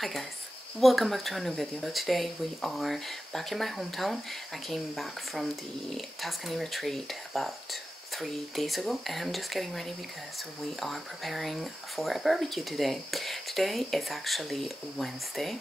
Hi guys, welcome back to a new video. Today we are back in my hometown. I came back from the Tuscany retreat about three days ago and I'm just getting ready because we are preparing for a barbecue today. Today is actually Wednesday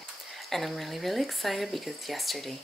and I'm really really excited because yesterday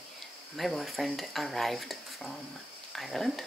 my boyfriend arrived from Ireland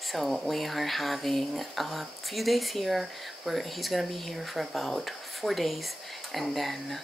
so we are having a few days here where he's gonna be here for about four days and then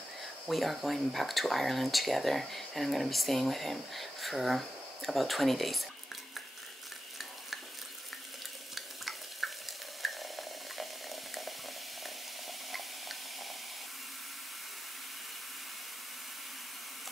we are going back to Ireland together and I'm gonna be staying with him for about 20 days.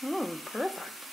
Hmm, oh, perfect.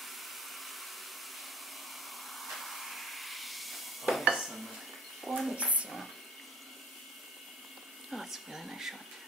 Buonissimo. Oh, it's a really nice shot.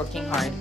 Working hard.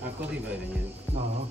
Ah, così vede niente. No,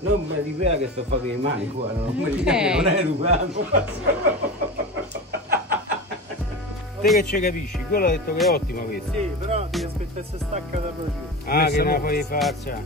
Non mi ripeta che sto facendo le mani qua, non mi Ok. ripeta che non è rubato. Te che ci capisci? Quello ha detto che è ottima questa. sì, però devi aspettare se stacca da giù. Ah, che una fuori faccia!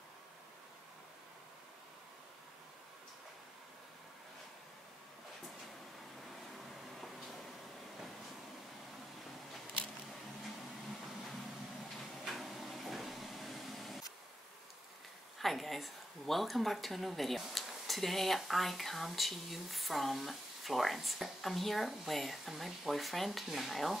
Hi guys, welcome back to a new video. Today I come to you from Florence. I'm here with my boyfriend Niall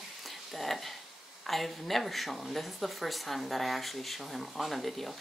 that I've never shown. This is the first time that I actually show him on a video.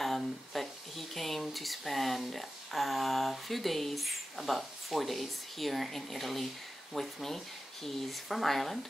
Um, but he came to spend a few days, about four days here in Italy with me. He's from Ireland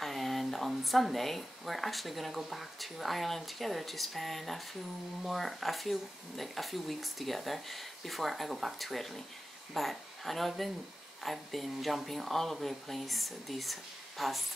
and on Sunday we're actually gonna go back to Ireland together to spend a few more a few like a few weeks together before I go back to Italy. But I know I've been I've been jumping all over the place these past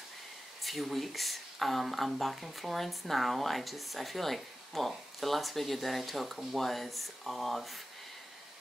few weeks. Um, I'm back in Florence now. I just I feel like well the last video that I took was of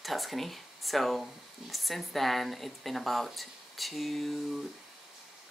Tuscany. So since then it's been about two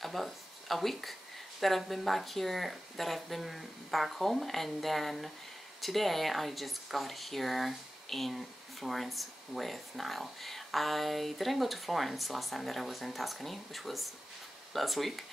about a week that I've been back here, that I've been back home, and then today I just got here in Florence with Niall. I didn't go to Florence last time that I was in Tuscany, which was last week,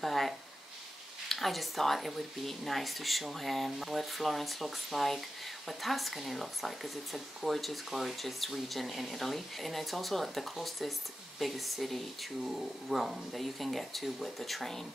but I just thought it would be nice to show him what Florence looks like, what Tuscany looks like, because it's a gorgeous, gorgeous region in Italy. And it's also the closest, biggest city to Rome that you can get to with the train.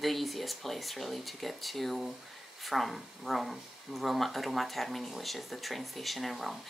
The easiest place, really, to get to from Rome, Roma, Roma Termini, which is the train station in Rome.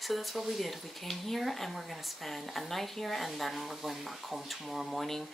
So that's what we did. We came here and we're gonna spend a night here and then we're going back home tomorrow morning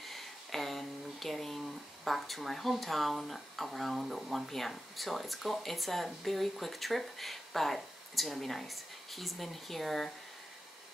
and getting back to my hometown around 1 p.m. So it's go it's a very quick trip, but it's gonna be nice. He's been here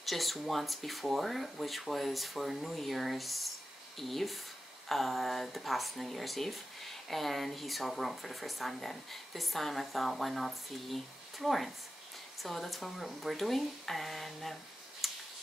just once before, which was for New Year's Eve, uh, the past New Year's Eve, and he saw Rome for the first time then. This time I thought, why not see Florence? So that's what we're, we're doing, and uh,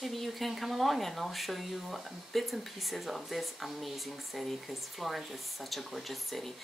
maybe you can come along and I'll show you bits and pieces of this amazing city because Florence is such a gorgeous city.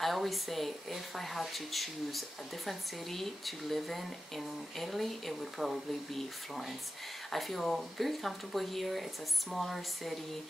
I always say if I had to choose a different city to live in in Italy, it would probably be Florence. I feel very comfortable here. It's a smaller city.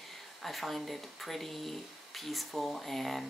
I find it pretty peaceful and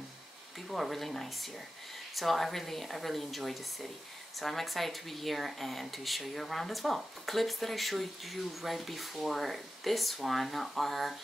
people are really nice here. So I really, I really enjoy the city. So I'm excited to be here and to show you around as well. Clips that I showed you right before this one are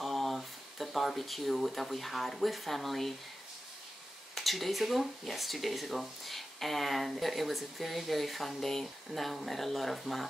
of the barbecue that we had with family two days ago? Yes two days ago. And it was a very very fun day. Now I met a lot of my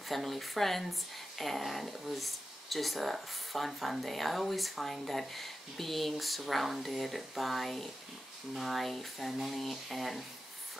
family friends and it was just a fun fun day. I always find that being surrounded by my family and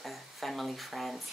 uh, family friends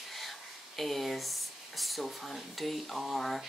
is so fun. They are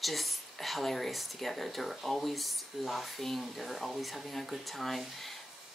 just hilarious together. They're always laughing. They're always having a good time.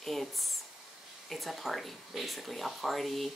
It's it's a party basically a party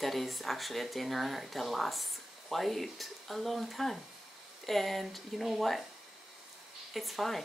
that is actually a dinner that lasts quite a long time. And you know what? It's fine.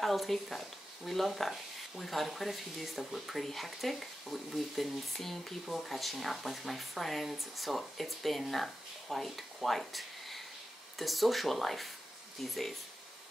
I'll take that. We love that. We've had quite a few days that were pretty hectic. We've been seeing people catching up with my friends so it's been quite quite the social life these days.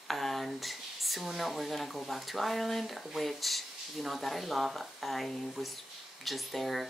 And soon we're gonna go back to Ireland which you know that I love. I was just there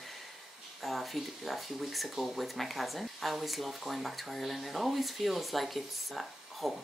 a few a few weeks ago with my cousin. I always love going back to Ireland. It always feels like it's uh, home.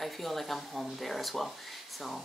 I feel like I'm home there as well. So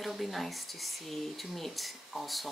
it'll be nice to see to meet also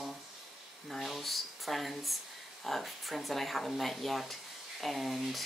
Niall's friends, uh, friends that I haven't met yet, and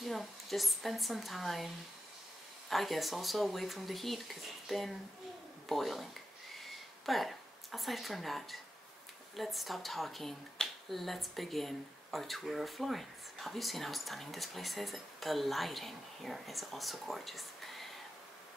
you know just spend some time. I guess also away from the heat because it's been boiling. Aside from that, let's stop talking. Let's begin our tour of Florence. Have you seen how stunning this place is? The lighting here is also gorgeous.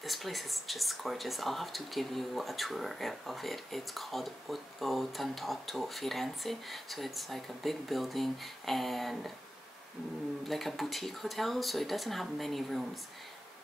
This place is just gorgeous. I'll have to give you a tour of it. It's called Ottantotto Firenze. So it's like a big building and mm, like a boutique hotel. So it doesn't have many rooms,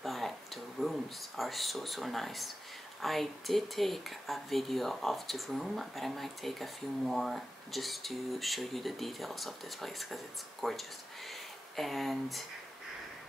but the rooms are so, so nice. I did take a video of the room, but I might take a few more just to show you the details of this place because it's gorgeous. And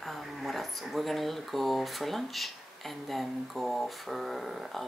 um, what else? We're gonna go for lunch and then go for a,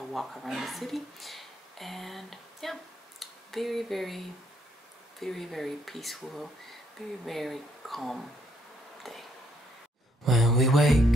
a walk around the city. And yeah, very, very, very, very peaceful, very, very calm day. When we wake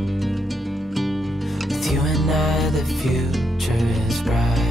the future is bright.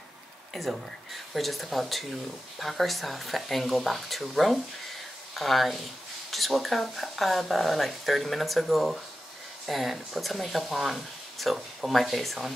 is over. We're just about to pack our stuff and go back to Rome. I just woke up about like 30 minutes ago and put some makeup on so put my face on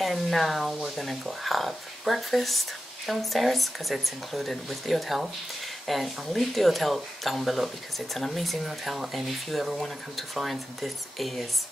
and now we're gonna go have breakfast downstairs because it's included with the hotel and I'll leave the hotel down below because it's an amazing hotel and if you ever want to come to Florence this is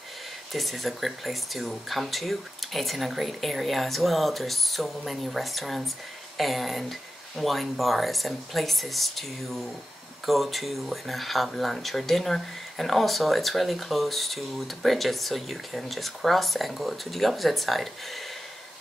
this is a great place to come to it's in a great area as well. There's so many restaurants and wine bars and places to go to and have lunch or dinner. And also it's really close to the bridges so you can just cross and go to the opposite side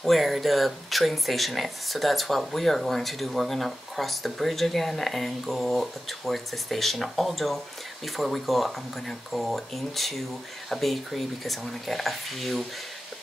where the train station is. So that's what we are going to do. We're gonna cross the bridge again and go towards the station. Although before we go I'm gonna go into a bakery because I want to get a few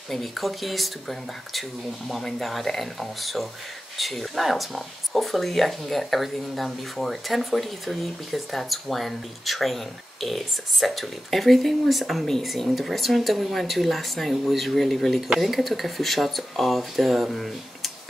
maybe cookies to bring back to mom and dad and also to Niall's mom. Hopefully I can get everything done before 10.43 because that's when the train is set to leave. Everything was amazing. The restaurant that we went to last night was really, really good. I think I took a few shots of the um,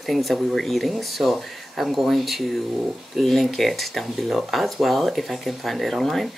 things that we were eating. So I'm going to link it down below as well if I can find it online.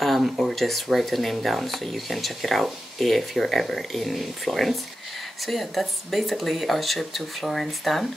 Um, or just write the name down so you can check it out if you're ever in Florence. So yeah, that's basically our trip to Florence done.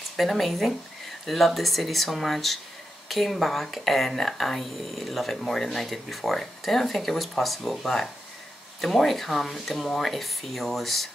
It's been amazing. Love the city so much came back and I love it more than I did before. Didn't think it was possible, but the more I come, the more it feels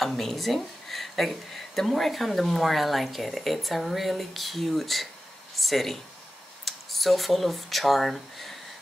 amazing. Like, the more I come, the more I like it. It's a really cute city. So full of charm.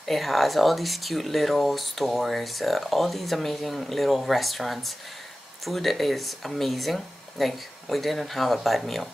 It has all these cute little stores, uh, all these amazing little restaurants. Food is amazing. Like, we didn't have a bad meal.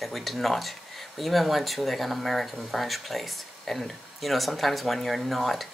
Like, we did not. We even went to like an American brunch place. And you know, sometimes when you're not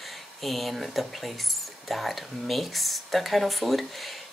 in the place that makes that kind of food,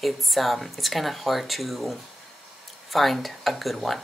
it's um, it's kind of hard to find a good one.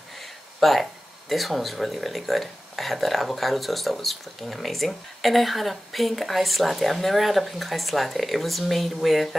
But this one was really, really good. I had that avocado toast that was freaking amazing. And I had a pink ice latte. I've never had a pink ice latte. It was made with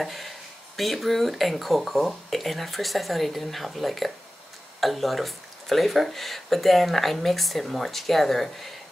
beetroot and cocoa. And at first I thought it didn't have like a, a lot of flavor but then I mixed it more together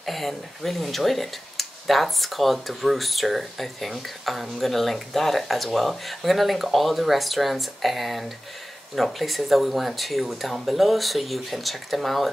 and really enjoyed it. That's called the rooster I think. I'm gonna link that as well. I'm gonna link all the restaurants and you know places that we went to down below so you can check them out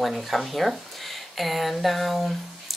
when you come here. And um,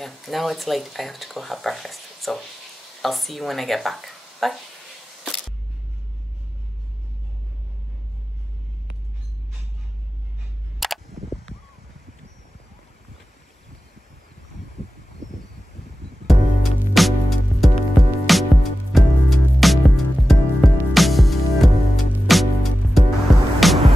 yeah now it's late. I have to go have breakfast. So I'll see you when I get back. Bye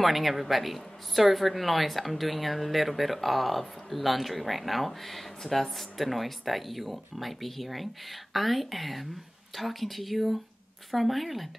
morning, everybody. Sorry for the noise. I'm doing a little bit of laundry right now. So that's the noise that you might be hearing. I am talking to you from Ireland.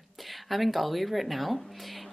I'm in Galway right now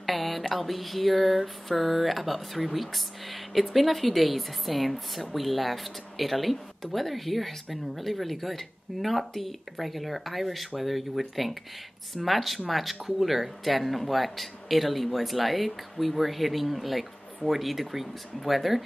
and I'll be here for about three weeks. It's been a few days since we left Italy. The weather here has been really, really good. Not the regular Irish weather you would think. It's much, much cooler than what Italy was like. We were hitting like 40 degrees weather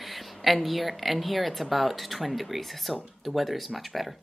and here and here it's about 20 degrees so the weather is much better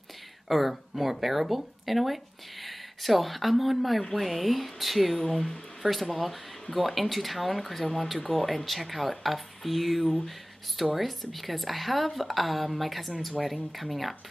or more bearable in a way so I'm on my way to first of all go into town because I want to go and check out a few stores because I have um, my cousin's wedding coming up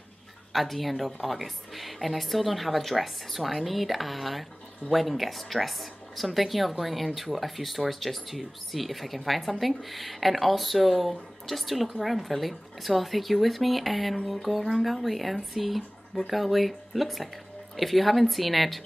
at the end of August and I still don't have a dress. So I need a wedding guest dress. So I'm thinking of going into a few stores just to see if I can find something and also just to look around really. So I'll take you with me and we'll go around Galway and see what Galway looks like if you haven't seen it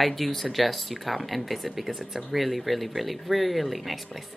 I do suggest you come and visit because it's a really, really, really, really nice place.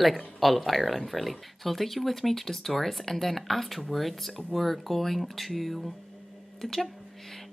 Like all of Ireland, really. So I'll take you with me to the stores and then afterwards we're going to the gym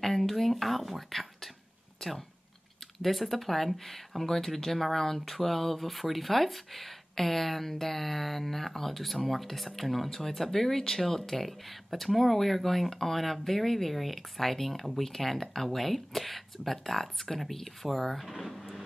and doing a workout. So this is the plan. I'm going to the gym around 12.45 and then I'll do some work this afternoon. So it's a very chill day. But tomorrow we are going on a very, very exciting weekend away. But that's gonna be for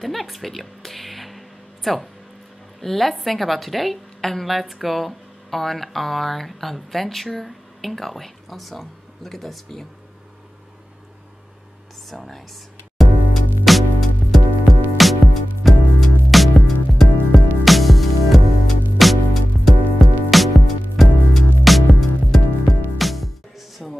the next video. So let's think about today and let's go on our adventure in Galway. Also, look at this view. So nice.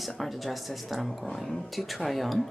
These are the dresses that I'm going to try on.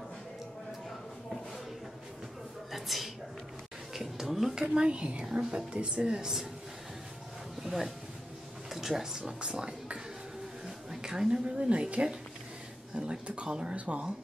Let's see. Okay, don't look at my hair, but this is what the dress looks like. I kind of really like it. I like the color as well.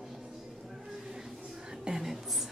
And it's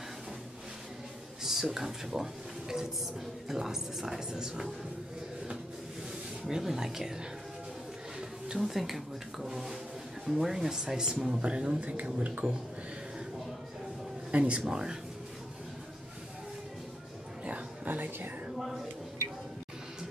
so comfortable because it's elasticized as well. Really like it. Don't think I would go. I'm wearing a size small, but I don't think I would go any smaller. Yeah, I like it.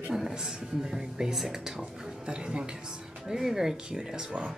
And this very basic top that I think is very, very cute as well.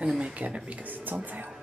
And I might get it because it's on sale.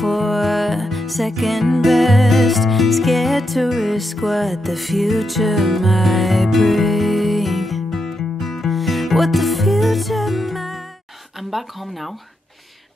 For second best, scared to risk what the future might bring. What the future might. I'm back home now,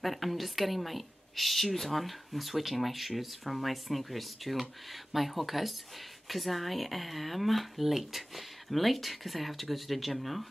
but I'm just getting my shoes on. I'm switching my shoes from my sneakers to my hokas because I am late. I'm late because I have to go to the gym now,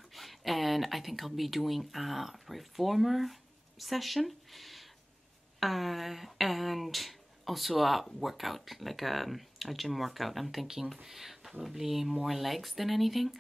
and I think I'll be doing a reformer session uh, and also a workout, like a, a gym workout. I'm thinking probably more legs than anything.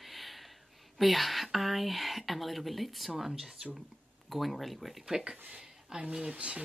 But yeah, I am a little bit late, so I'm just going really, really quick. I need to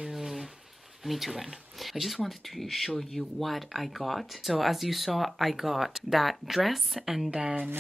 I need to run. I just wanted to show you what I got. So as you saw, I got that dress and then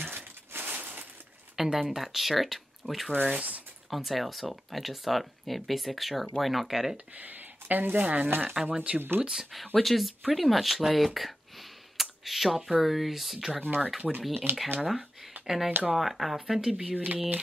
and then that shirt, which was on sale. So I just thought, a basic shirt, why not get it? And then I went to Boots, which is pretty much like Shoppers Drug Mart would be in Canada. And I got a Fenty Beauty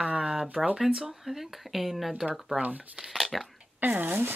uh, brow pencil, I think, in a dark brown. Yeah. And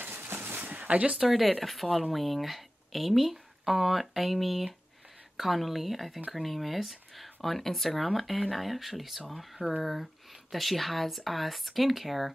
I just started following Aimee on Aimee Connolly, I think her name is, on Instagram. And I actually saw her, that she has a skincare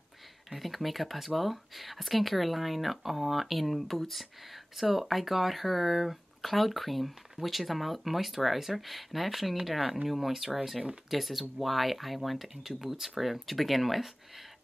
I think makeup as well, a skincare line uh, in Boots. So I got her cloud cream which is a moisturizer and I actually needed a new moisturizer. This is why I went into Boots for to begin with.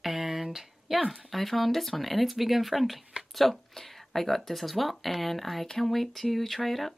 And yeah I found this one and it's vegan friendly. So I got this as well and I can't wait to try it out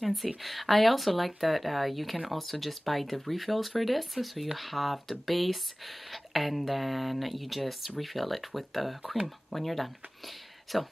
and see. I also like that uh, you can also just buy the refills for this. So you have the base and then you just refill it with the cream when you're done. So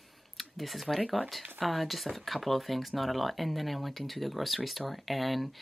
this is what I got. Uh, just a couple of things, not a lot. And then I went into the grocery store and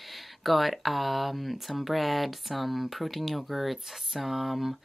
got um, some bread, some protein yogurts, some,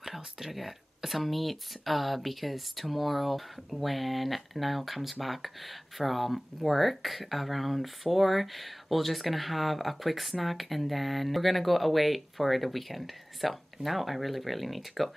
what else did I get? Some meats uh, because tomorrow when Niall comes back from work around 4 we're just gonna have a quick snack and then we're gonna go away for the weekend. So now I really really need to go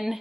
done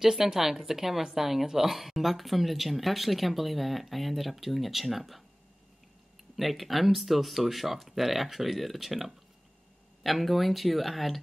just in time because the camera's dying as well I'm back from the gym I actually can't believe it I ended up doing a chin up Like, I'm still so shocked that I actually did a chin up. I'm going to add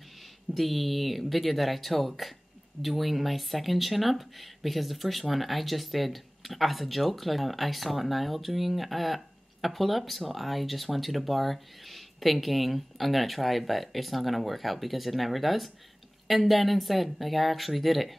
the video that I took doing my second chin up because the first one I just did as a joke. Like, uh, I saw Niall doing a, a pull up, so I just went to the bar thinking I'm gonna try, but it's not gonna work out because it never does. And then instead, like, I actually did it.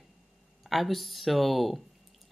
I was so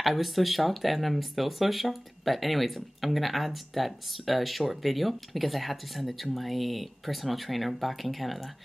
I was so shocked and I'm still so shocked. But anyways, I'm gonna add that uh, short video because I had to send it to my personal trainer back in Canada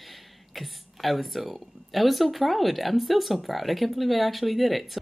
because I was so I was so proud. I'm still so proud. I can't believe I actually did it. So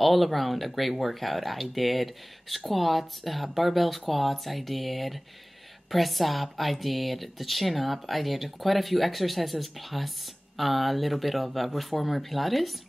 all around a great workout. I did squats, uh, barbell squats, I did press up, I did the chin up, I did quite a few exercises plus a little bit of uh, reformer Pilates.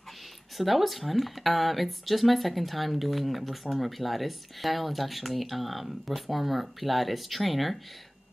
So that was fun. Um, it's just my second time doing reformer Pilates. Niall is actually um, reformer Pilates trainer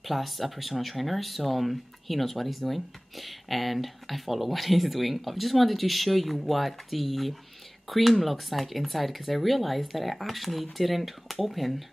plus a personal trainer. So um, he knows what he's doing and I follow what he's doing. I just wanted to show you what the cream looks like inside because I realized that I actually didn't open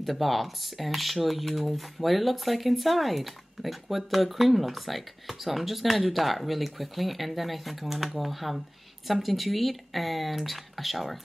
the box and show you what it looks like inside like what the cream looks like so I'm just gonna do that really quickly and then I think I'm gonna go have something to eat and a shower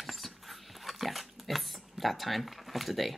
yeah it's that time of the day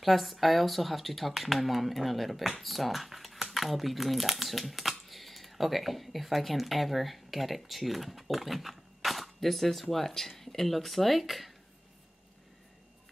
plus I also have to talk to my mom in a little bit so I'll be doing that soon. Okay if I can ever get it to open. This is what it looks like.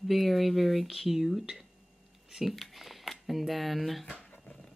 Very very cute. See? And then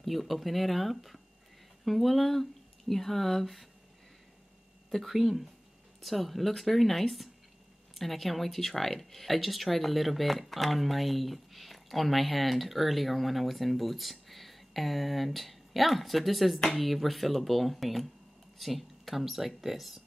you open it up and voila you have the cream. So it looks very nice and I can't wait to try it. I just tried a little bit on my on my hand earlier when I was in boots and yeah so this is the refillable cream see comes like this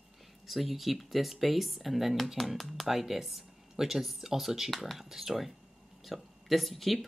so you keep this base and then you can buy this, which is also cheaper at the store. So this you keep,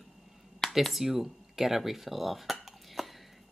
this you get a refill of.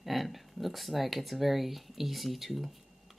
And looks like it's very easy to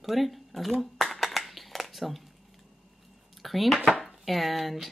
put in as well. So cream and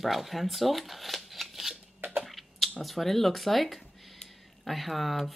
brow pencil. That's what it looks like. I have,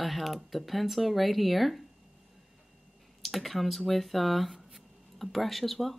I have the pencil right here it comes with uh, a brush as well.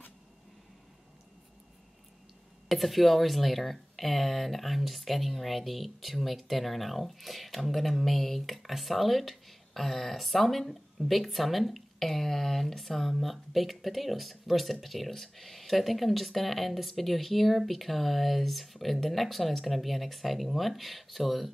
It's a few hours later and I'm just getting ready to make dinner now. I'm gonna make a salad, uh, salmon, baked salmon, and some baked potatoes, roasted potatoes. So I think I'm just gonna end this video here because the next one is gonna be an exciting one. So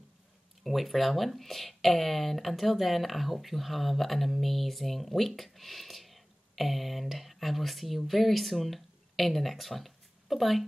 wait for that one. And until then, I hope you have an amazing week. And I will see you very soon in the next one. Bye bye.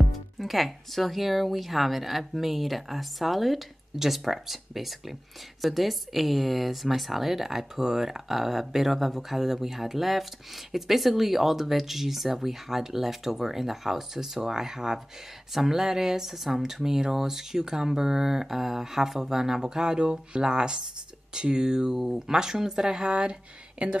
Okay, so here we have it. I've made a salad just prepped basically. So this is my salad. I put a bit of avocado that we had left. It's basically all the veggies that we had left over in the house. So I have some lettuce, some tomatoes, cucumber, uh, half of an avocado, last two mushrooms that I had in the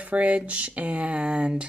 fridge and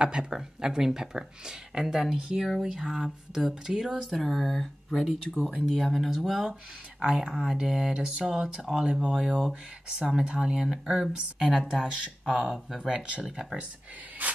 a pepper, a green pepper. And then here we have the potatoes that are ready to go in the oven as well. I added salt, olive oil, some Italian herbs, and a dash of red chili peppers.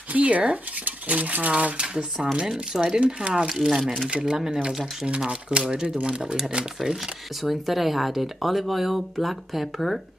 Here we have the salmon. So I didn't have lemon. The lemon was actually not good, the one that we had in the fridge. So instead I added olive oil, black pepper,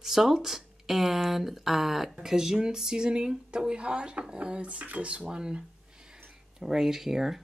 salt, and uh, Cajun seasoning that we had. Uh, it's this one right here.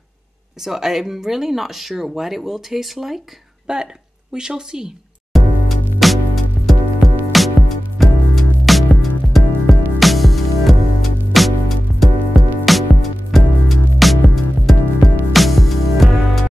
So I'm really not sure what it will taste like, but we shall see.